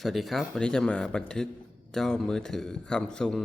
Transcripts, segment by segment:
สวัสดีครับ วันนี้จะมาบันทึกเจ้ามือถือ Samsung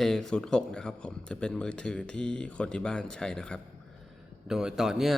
A06 นะครับ ผมจะเป็นมือถือที่คนที่บ้านใช้นะครับ โดยตอนเนี้ย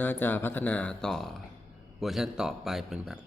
น่าจะพัฒนาต่อเวอร์ชันต่อไปเป็นแบบ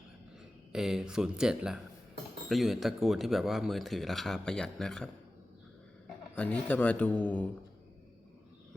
A07 ละก็อยู่ในตระกูลที่แบบว่ามือถือราคาประหยัดนะครับ อันนี้จะมาดู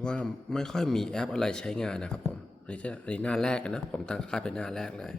ว่าไม่ค่อยมีแอปอะไรใช้งานนะครับผมอันนี้จะอันนี้หน้าแรกนะผมตั้งค่าเป็นหน้าแรกเลย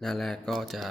หน้าแรกก็จะ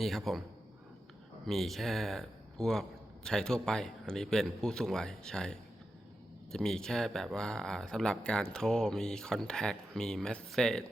นี่ครับผม มีแค่พวกใช้ทั่วไป อันนี้เป็นผู้สูงวัยใช้ จะมีแค่แบบว่าสำหรับการโทร มีคอนแทค มีเมสเซจ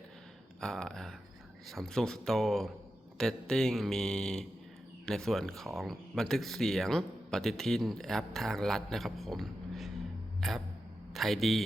ซัมซุงสโตร์เตตติ้งมีในส่วนของบันทึกเสียงปฏิทินแอปทางลัดนะครับผม แอปไทยดี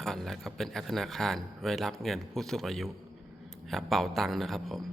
อ่าแล้วก็เป็นแอปธนาคารไว้รับเงินผู้สูงอายุแอปเป่าตังนะครับผม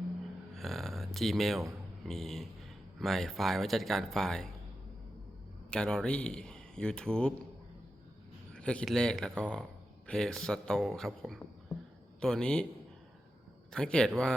Gmail มีไมไฟล์ไว้จัดการไฟล์แกลเลอรี่ YouTube เครื่องคิดเลขแล้วก็ Play Store ครับผม ตัวนี้สังเกตว่า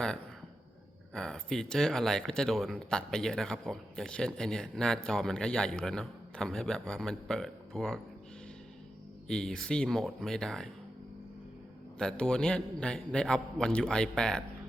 อ่าฟีเจอร์อะไรก็จะโดนตัดไปเยอะนะครับผม อย่างเช่นไอเนี้ยหน้าจอมันก็ใหญ่อยู่แล้วเนาะทำให้แบบว่ามันเปิดพวก Easy Mode ไม่ได้ แต่ตัวเนี้ยได้ได้อัพ One UI 8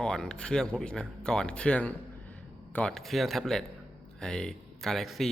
ก่อนเครื่องผมอีกนะ ก่อนเครื่องก่อนเครื่องแท็บเล็ตไอ้ Galaxy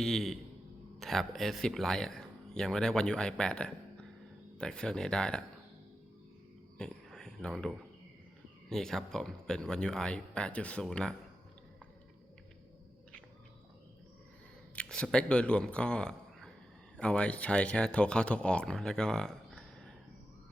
Tab S10 Lite อะยังไม่ได้ One UI 8 อะ แต่เครื่องนี้ได้ละนี่ลองดู นี่ครับผมเป็น One UI 8.0 ละสเปคโดยรวมก็เอาไว้ใช้แค่โทรเข้าโทรออกเนาะแล้วก็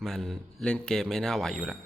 มันเล่นเกมไม่น่าไหวอยู่ละ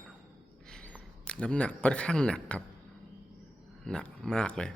น้ำหนักค่อนข้างหนักครับ หนักมากเลย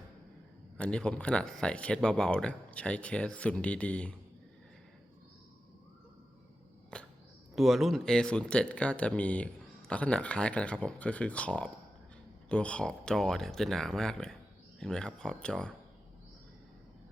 อันนี้ผมขนาดใส่เคสเบาๆนะ ใช้เคสสุนดีๆ ตัวรุ่น A07 ก็จะมีลักษณะคล้ายกันนะครับผม ก็คือขอบตัวขอบจอเนี่ยจะหนามากเลย เห็นไหมครับขอบจอ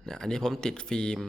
เนี่ยอันนี้ผมติดฟิล์ม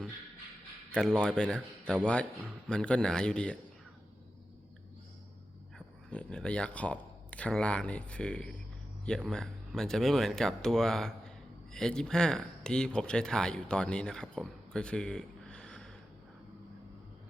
กันรอยไปนะ แต่ว่ามันก็หนาอยู่ดีระยะขอบ ข้างล่างนี่คือเยอะมาก มันจะไม่เหมือนกับตัว S25 ที่ผมใช้ถ่ายอยู่ตอนนี้นะครับผม ก็คือ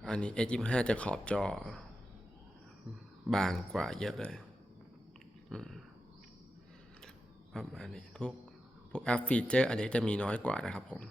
อันนี้ S25 จะขอบจอบางกว่าเยอะเลยประมาณนี้พวกพวกแอปฟีเจอร์อันนี้จะมีน้อยกว่านะครับผม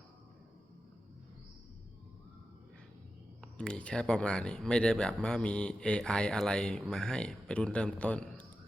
มีแค่ประมาณนี้ ไม่ได้แบบว่ามี AI อะไรมาให้ไปรุ่นเริ่มต้น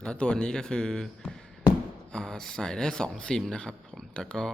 แล้วตัวนี้ก็คืออใส่ได้สองซิมนะครับผมแต่ก็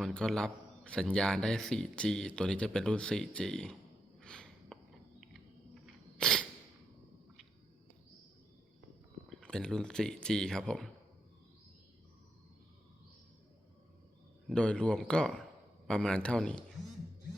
มันก็รับสัญญาณได้ 4G ตัวนี้จะเป็นรุ่น 4G เป็นรุ่น 4G ครับผม โดยรวมก็ประมาณเท่านี้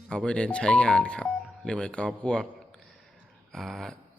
เอาไว้เน้นใช้งานครับ หรือไม่ก็พวก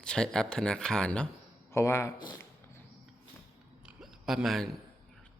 ใช้แอปธนาคารเนาะ เพราะว่า ประมาณ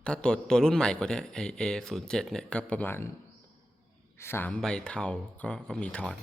ถ้าตัวตัวรุ่นใหม่กว่านี้ไอเอศูนย์เจ็ดเนี่ยก็ประมาณสามใบเทาก็ก็มีทอน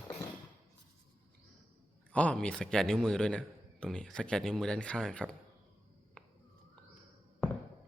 อ๋อมีสแกนนิ้วมือด้วยนะ ตรงนี้สแกนนิ้วมือด้านข้างครับ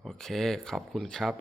โอเค ขอบคุณครับ